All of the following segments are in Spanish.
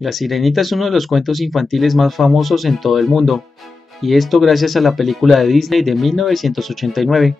La Sirenita es uno de los cuentos infantiles más famosos en todo el mundo, y esto gracias a la película de Disney de 1989,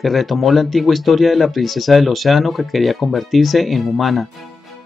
que retomó la antigua historia de la princesa del océano que quería convertirse en humana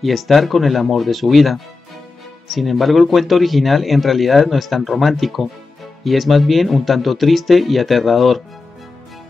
y estar con el amor de su vida. Sin embargo, el cuento original en realidad no es tan romántico, y es más bien un tanto triste y aterrador.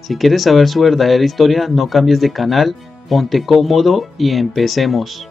Si quieres saber su verdadera historia, no cambies de canal, ponte cómodo y empecemos.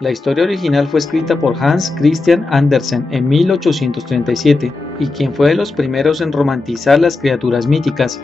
La historia original fue escrita por Hans Christian Andersen en 1837 y quien fue de los primeros en romantizar las criaturas míticas,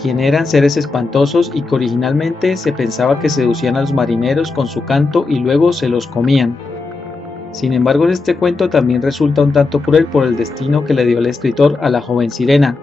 quien eran seres espantosos y que originalmente se pensaba que seducían a los marineros con su canto y luego se los comían. Sin embargo, en este cuento también resulta un tanto cruel por el destino que le dio el escritor a la joven sirena,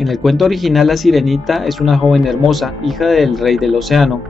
En el cuento original la sirenita es una joven hermosa, hija del rey del océano,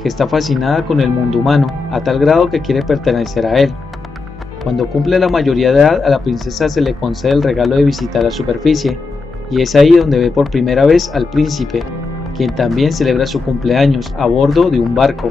que está fascinada con el mundo humano, a tal grado que quiere pertenecer a él. Cuando cumple la mayoría de edad, a la princesa se le concede el regalo de visitar la superficie, y es ahí donde ve por primera vez al príncipe, quien también celebra su cumpleaños a bordo de un barco.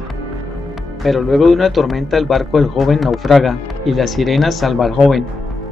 Pero luego de una tormenta el barco del joven naufraga y la sirena salva al joven,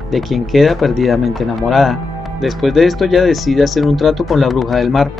de quien queda perdidamente enamorada. Después de esto ella decide hacer un trato con la bruja del mar,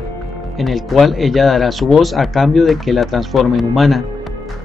en el cual ella dará su voz a cambio de que la transforme en humana.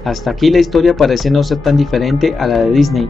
Hasta aquí la historia parece no ser tan diferente a la de Disney,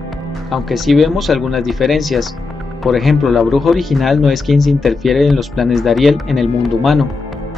aunque sí vemos algunas diferencias. Por ejemplo, la bruja original no es quien se interfiere en los planes de Ariel en el mundo humano,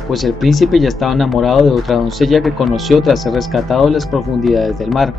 pues el príncipe ya estaba enamorado de otra doncella que conoció tras ser rescatado de las profundidades del mar.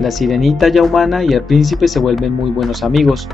La sirenita ya humana y el príncipe se vuelven muy buenos amigos,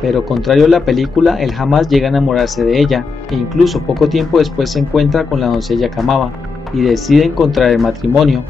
pero contrario a la película, él jamás llega a enamorarse de ella, e incluso poco tiempo después se encuentra con la doncella que amaba, y decide encontrar el matrimonio.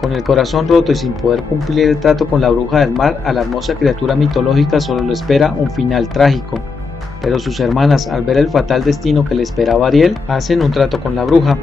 Con el corazón roto y sin poder cumplir el trato con la bruja del mar, a la hermosa criatura mitológica solo le espera un final trágico. Pero sus hermanas, al ver el fatal destino que le esperaba Ariel, hacen un trato con la bruja,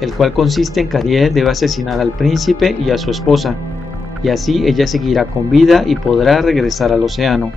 el cual consiste en que Ariel debe asesinar al príncipe y a su esposa, y así ella seguirá con vida y podrá regresar al océano.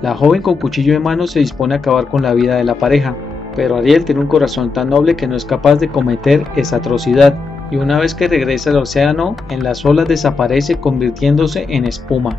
La joven con cuchillo en mano se dispone a acabar con la vida de la pareja, pero Ariel tiene un corazón tan noble que no es capaz de cometer esa atrocidad, y una vez que regresa al océano, en las olas desaparece convirtiéndose en espuma,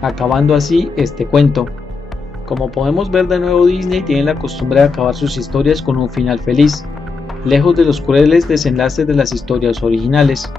acabando así este cuento. Como podemos ver de nuevo Disney tiene la costumbre de acabar sus historias con un final feliz, lejos de los crueles desenlaces de las historias originales.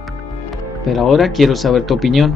Pero ahora quiero saber tu opinión.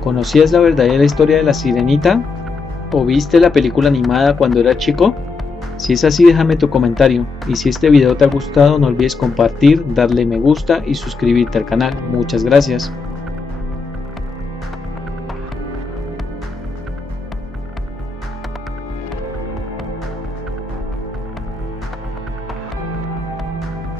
¿Conocías la verdadera historia de la sirenita? O viste la película animada cuando era chico? Si es así déjame tu comentario y si este video te ha gustado no olvides compartir, darle me gusta y suscribirte al canal. Muchas gracias.